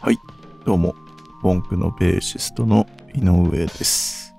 はい、どうも、ボンクのベーシストの井上です。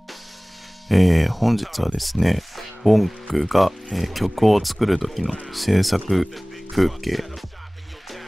えー本日はですね、ボンクが、えー曲を作る時の制作風景、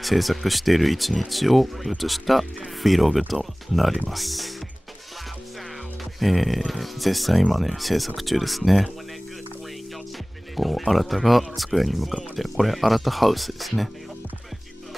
制作している一日を写したフィーログとなります。えー絶賛今ね、制作中ですね。こう、新たが机に向かって、これ、新たハウスですね。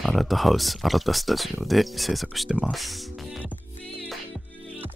新たハウス、新たスタジオで制作してます。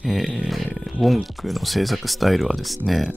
えー、ウォンクの制作スタイルはですね、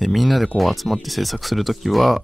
でみんなでこう集まって制作するときは、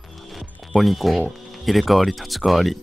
ここにこう、入れ替わり立ち替わり、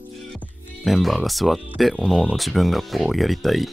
メンバーが座って、おのおの自分がこうやりたい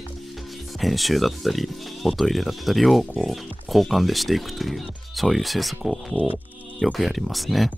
編集だったり、音入れだったりをこう、交換でしていくという、そういう制作方法をよくやりますね。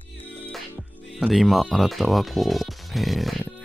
なんで今、あなたはこう、えー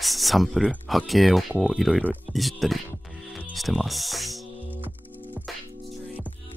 サンプル、波形をこういろいろいじったりしてます。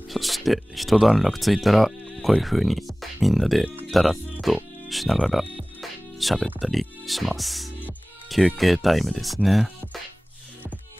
そして一段落ついたらこういう風にみんなでダラッとしながら喋ったりします。休憩タイムですね。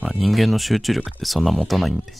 まあ人間の集中力ってそんな持たないんで。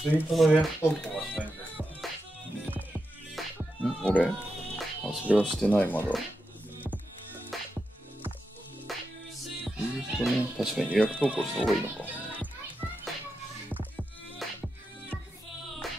ツイートの予約投稿はしないんですか？ん？俺？あ、それはしてないまだ。えっとね、確かに予約投稿した方がいいのか。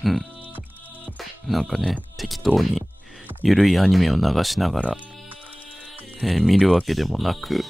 うん。なんかね、適当にゆるいアニメを流しながら、えー見るわけでもなく、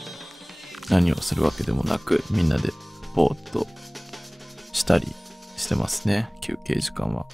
何をするわけでもなく、みんなでぼーっとしたりしてますね、休憩時間は。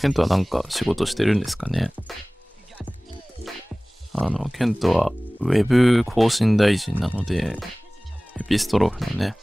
ケントはなんか仕事してるんですかね？あの、ケントはウェブ更新大臣なので、エピストロフのね、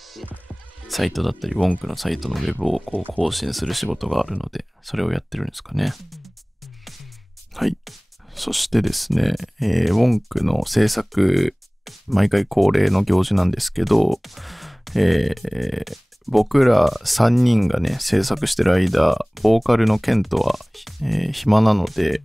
サイトだったり、ウォンクのサイトのウェブをこう更新する仕事があるので、それをやってるんですかね。はい。そしてですね、えーウォンクの制作、毎回恒例の行事なんですけど、えー僕ら3人がね、制作してる間、ボーカルのケントは、えー暇なので、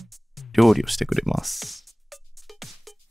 料理をしてくれます。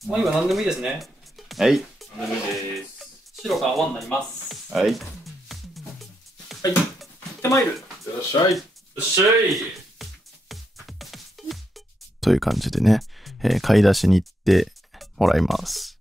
もう今何でもいいですね。はい。何でもいいです。白か青になります。はい。はい。行ってまいる。よいらっしゃいっしゃい。という感じでね、えー買い出しに行ってもらいます。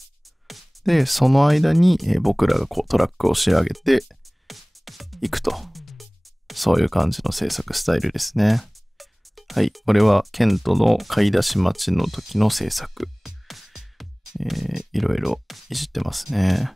で、その間に、えー僕らがこうトラックを仕上げていくと。そういう感じの制作スタイルですね。はい。これはケントの買い出し待ちの時の制作。えーいろいろいじってますね。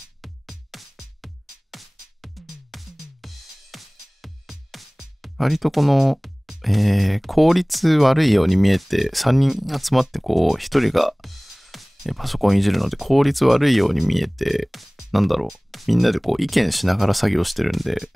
割とこのえー効率悪いように見えて、3人集まってこう、1人がパソコンいじるので効率悪いように見えて、なんだろう、みんなでこう意見しながら作業してるんで、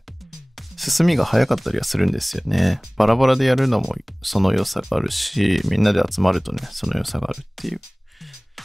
進みが早かったりはするんですよね。バラバラでやるのもその良さがあるし、みんなで集まるとね、その良さがあるっていう。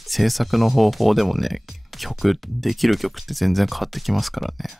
制作の方法でもね、曲、できる曲って全然変わってきますからね。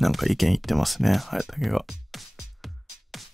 なんか意見言ってますね、早竹が。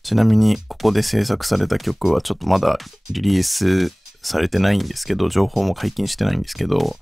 ちなみに、ここで制作された曲はちょっとまだリリースされてないんですけど、情報も解禁してないんですけど、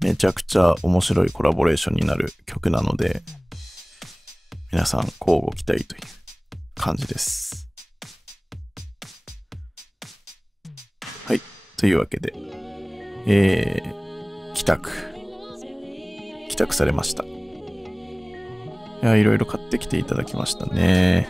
めちゃくちゃ面白いコラボレーションになる曲なので、皆さん、交互期待という感じです。はい。というわけで、えー、帰宅。帰宅されました。いや、いろいろ買ってきていただきましたね。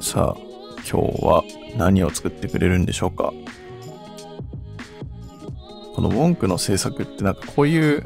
さあ、今日は何を作ってくれるんでしょうか？このウォンクの制作ってなんかこういう、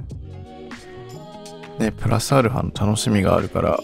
ね、プラスアルファの楽しみがあるから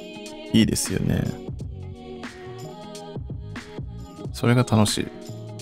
いいですよね。それが楽しい。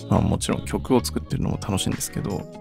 まあもちろん曲を作ってるのも楽しいんですけど、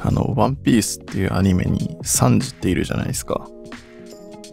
あの、ワンピースっていうアニメにサンジっているじゃないですか。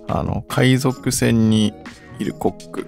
あの、海賊船にいるコック。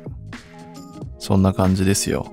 そんな感じですよ。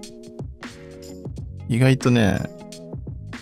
意外とね、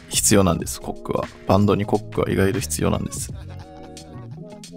必要なんです、コックは。バンドにコックは意外と必要なんです。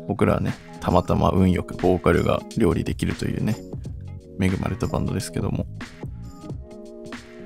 僕らはね、たまたま運よくボーカルが料理できるというね、恵まれたバンドですけども。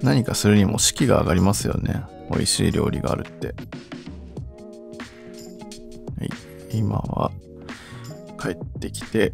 何かするにも士気が上がりますよね。美味しい料理があるって。今は帰ってきて、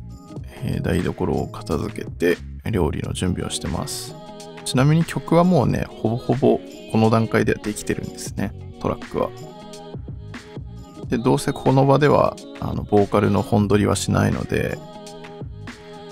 えー台所を片付けて料理の準備をしてます。ちなみに曲はもうね、ほぼほぼこの段階ではできてるんですね、トラックは。で、どうせこの場では、あの、ボーカルの本撮りはしないので、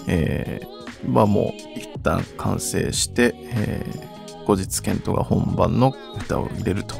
えー、まあもう一旦完成して、えー後日ケントが本番の歌を入れると。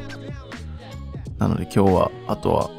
なので今日は、あとは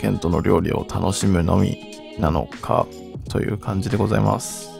ケントの料理を楽しむのみなのかという感じでございます。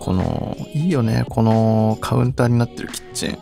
この、いいよね、このカウンターになってるキッチン。今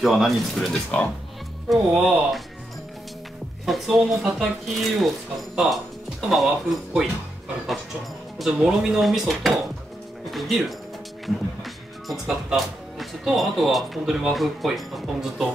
日は何作るんですか？今日はカツオのたたきを使ったちょっとまあ和風っぽいカルパッチョ。もろみのお味噌とあとディルを使ったやつとあとは本当に和風っぽいまあポン酢と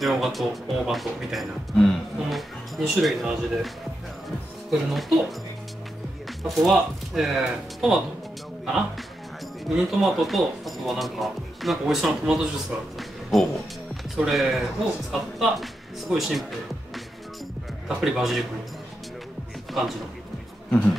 みょうがと大葉とみたいなうん。この2種類の味で作るのとあとは、えートマトかな？ミニトマトとあとはなんかなんか美味しそうなトマトジュースがあったそれを使ったすごいシンプルたっぷりバジリコの感じのうん。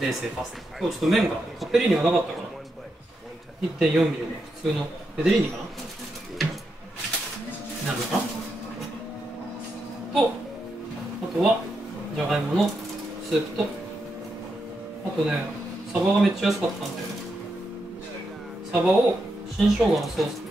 冷製パスタ今日ちょっと麺がカペリーニがなかったから1.4ミリの普通の。ペデリーニかな？なるのかとあとはじゃがいものスープとあとねサバがめっちゃ安かったんでサバを新生姜のソースで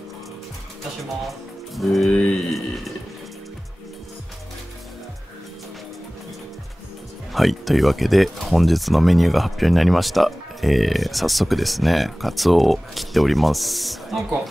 出します。えはい。というわけで、本日のメニューが発表になりました。えー早速ですね、カツオを切っております。なんか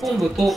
昆布と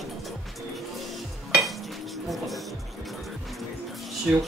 塩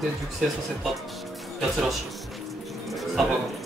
で熟成させたやつらしいサバが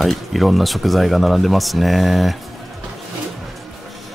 はい。いろんな食材が並んでますね。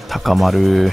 高まる。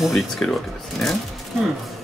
盛り付けるわけですね。うん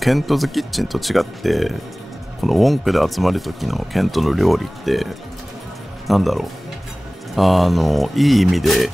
ケントズキッチンと違ってこのウォンクで集まる時のケントの料理ってなんだろう。あのいい意味で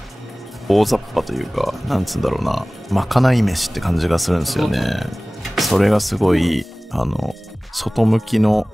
大雑把というかなんつうんだろうな。まかない飯って感じがするんですよね。それがすごいあの外向きの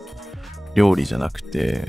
料理じゃなくて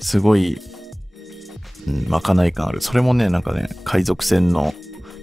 すごい、うん、まかない感ある。それもねなんかね海賊船の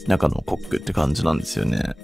中のコックって感じなんですよね。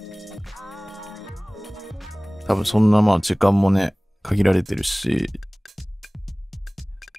多分そんなまあ時間もね、限られてるし、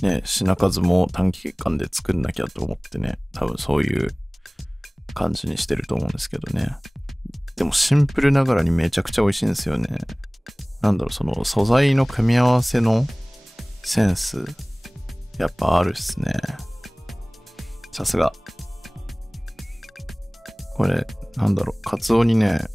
ね、品数も短期間で作んなきゃと思ってね、多分そういう感じにしてると思うんですけどね。でもシンプルながらにめちゃくちゃ美味しいんですよね。なんだろう、その素材の組み合わせのセンス、やっぱあるっすね。さすが。これ、なんだろう、カツオにね、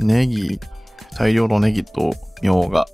ネギ、大量のネギとみょうが、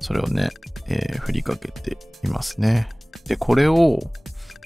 それをね、えー振りかけていますね。で、これを、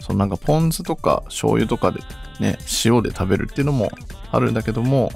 そのなんかポン酢とか醤油とかでね、塩で食べるっていうのもあるんだけども、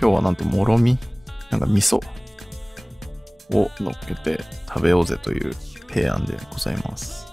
今日はなんともろみ、なんか味噌を乗っけて食べようぜという提案でございます。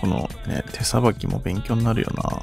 このね、手さばきも勉強になるよな。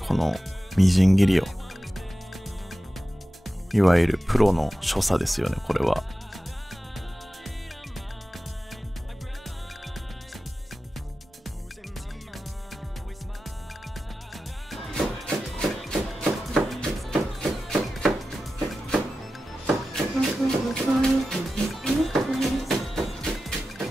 このみじん切りを。いわゆるプロの所作ですよね、これは。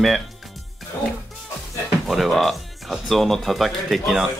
品目。これはカツオのたたき的な。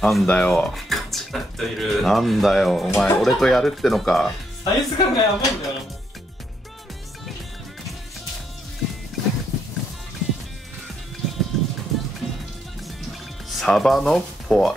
なんだよ。なんだよお前。俺とやるってのか。サイズ感がやばいんだよサバのポワ。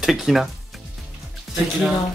的な。的な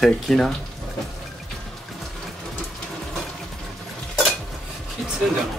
的な。火つけんだよな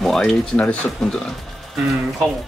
もう IH 慣れしちゃったんじゃない？うんかも。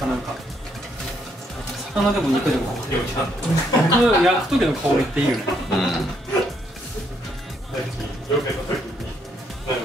あなんか魚でも肉でも僕焼く時の香りっていいよね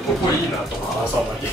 ここいいなとか朝まで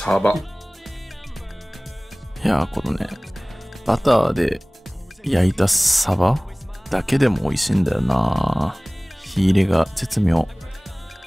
サバいやーこのねバターで焼いたサバだけでも美味しいんだよな火入れが絶妙。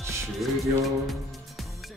終了。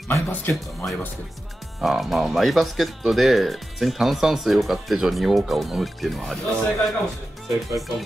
マイバスケットはマイバスケット。あーまあマイバスケットで普通に炭酸水を買ってジョニーウォーカーを飲むっていうのはあります。正解かもしれない。正解かも。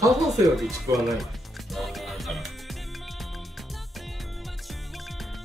炭酸水は備蓄はない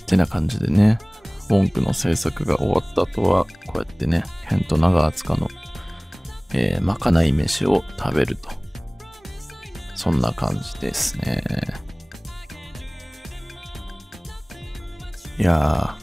てな感じでねウォンクの制作が終わった後はこうやってねヘンと長厚かの、えーまかない飯を食べると。そんな感じですね。いや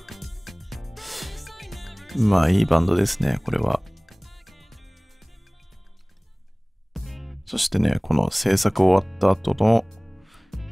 ー。まあいいバンドですねこれは。そしてねこの制作終わった後の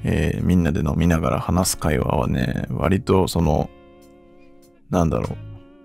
えーみんなで飲みながら話す会話はね、割とその、なんだろう。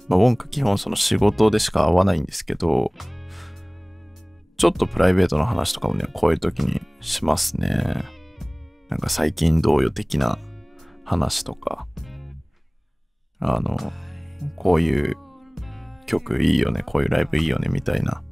まあ、ウォンク基本その仕事でしか会わないんですけど、ちょっとプライベートの話とかもね、こういう時にしますね。なんか最近どうよ的な話とか、あの、こういう曲いいよね、こういうライブいいよねみたいな、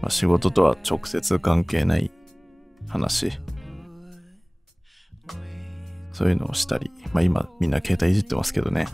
まあ、仕事とは直接関係ない話そういうのをしたり、まあ今みんな携帯いじってますけどね。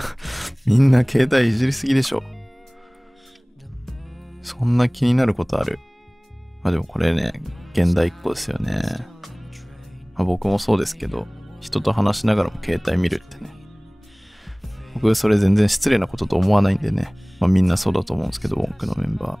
みんな携帯いじりすぎでしょ。そんな気になることある？まあでもこれね、現代っ子ですよね。まあ、僕もそうですけど、人と話しながらも携帯見るってね。僕それ全然失礼なことと思わないんでね。まあみんなそうだと思うんですけど、ウォンクのメンバー。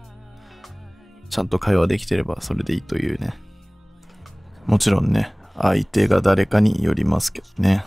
ちゃんと会話できてればそれでいいというね。もちろんね、相手が誰かによりますけどね。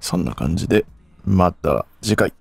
そんな感じで、また次回。